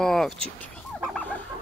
Красавчики.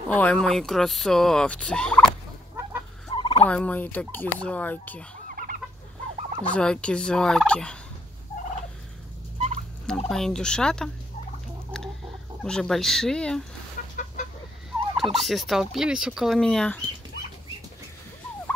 Ой, мои красавцы. Ой, мои такие зайки. Зайки, зайки. Вот мои индюшата. Уже большие. Тут все столпились около меня.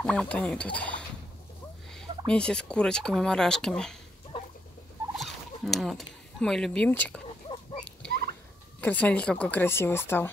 Вот они тут. Вместе с курочками-марашками. Вот. Мой любимчик. Смотрите, какой красивый стал.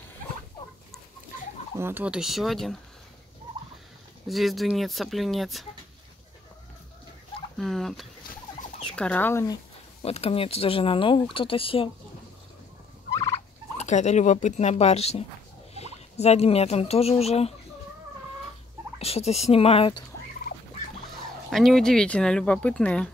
Вот, вот еще один. Звездунец, соплюнец. Вот. С кораллами. Вот ко мне тут уже на ногу кто-то сел. Какая-то любопытная барышня. Сзади меня там тоже уже что-то снимают. Они удивительно любопытные.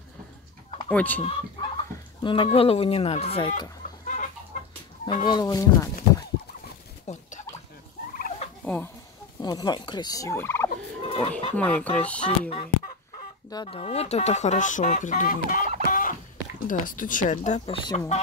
Очень. Но на голову не надо, зайка. На голову не надо. Давай. Вот так. О, вот мой красивый. Ой, мои красивые. Да-да, вот это хорошо придумали. Да, стучать, да, по всему.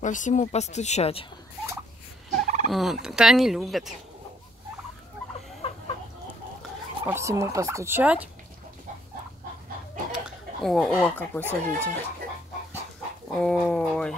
По всему постучать. Вот, это они любят. По всему постучать. О, о, какой, смотрите. Ой.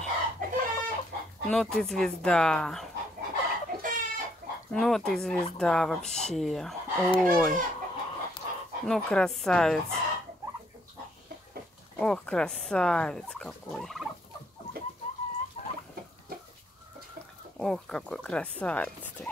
Ну ты звезда. Ну ты звезда вообще. Ой. Ну красавец. Ох, красавец какой. Ох, какой красавец ты.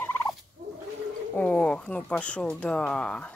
Ох, ну пошел, да.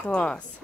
Класс.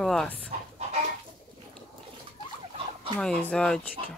Класс. Мои зайчики.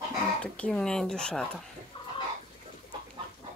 Вот такие у меня индюшата.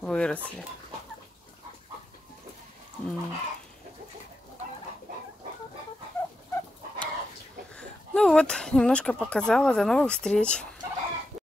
Выросли. Ну вот, немножко показала. До новых встреч.